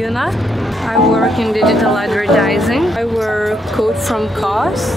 Yuna. I work in digital advertising. I wear coat from COS,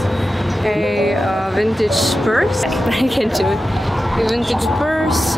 a uh, vintage purse. I can do it. A vintage purse.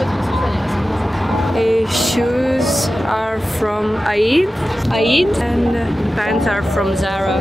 A shoes are from Aid, Aid, and pants are from Zara.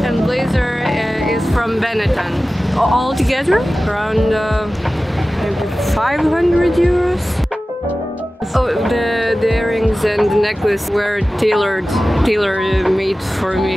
And blazer uh, is from Benetton. All together, around uh, maybe 500 euros. Oh, the, the earrings and necklace were tailored, tailor made for me.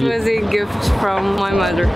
It was a gift from my mother.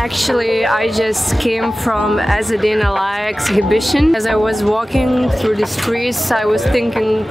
Actually, I just came from Azzedine Alaïa exhibition. As I was walking through the streets, I was thinking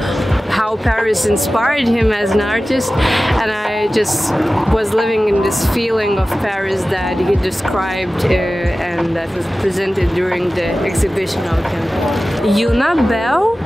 how Paris inspired him as an artist, and I just was living in this feeling of Paris that he described uh, and that was presented during the exhibition of him. Yuna Bell